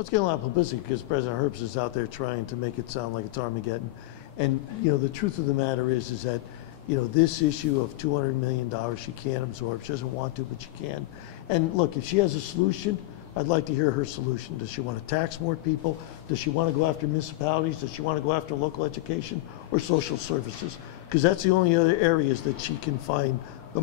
Well, it's getting a lot of publicity because President Herbst is out there trying to make it sound like it's Armageddon. And, you know, the truth of the matter is, is that, you know, this issue of $200 million she can't absorb. She doesn't want to, but she can. And look, if she has a solution, I'd like to hear her solution. Does she want to tax more people? Does she want to go after municipalities? Does she want to go after local education or social services? Because that's the only other areas that she can find the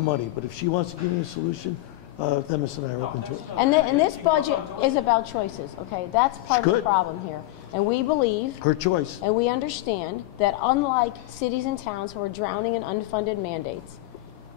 money. But if she wants to give me a solution, uh, Themis and I are open to it. And, the, and this budget is about choices, okay? That's part of the problem here. And we believe Her choice. and we understand that unlike cities and towns who are drowning in unfunded mandates,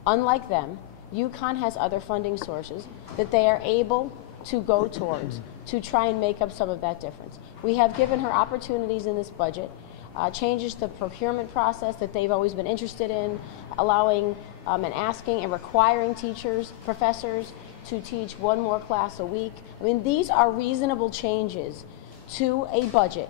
unlike them, UConn has other funding sources that they are able to go towards to try and make up some of that difference. We have given her opportunities in this budget, uh, changes to the procurement process that they've always been interested in, allowing um, and asking and requiring teachers, professors to teach one more class a week. I mean, these are reasonable changes to a budget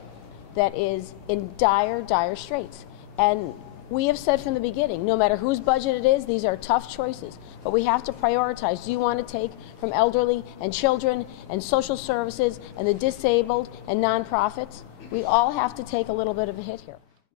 that is in dire, dire straits. And we have said from the beginning, no matter whose budget it is, these are tough choices. But we have to prioritize. Do you want to take from elderly and children and social services and the disabled and nonprofits? We all have to take a little bit of a hit here.